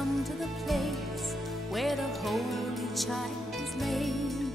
come to the place where the holy child is laid.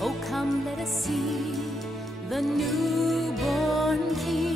Oh, come, let us see the newborn King.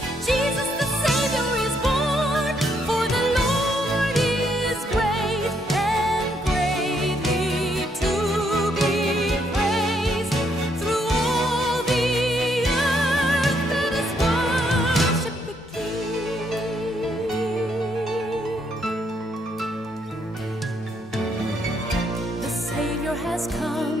has come.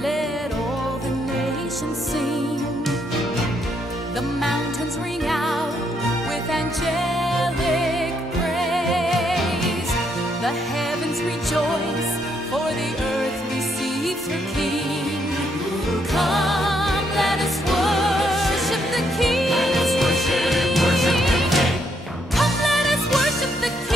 Let all the nations sing. The mountains ring.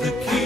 the key.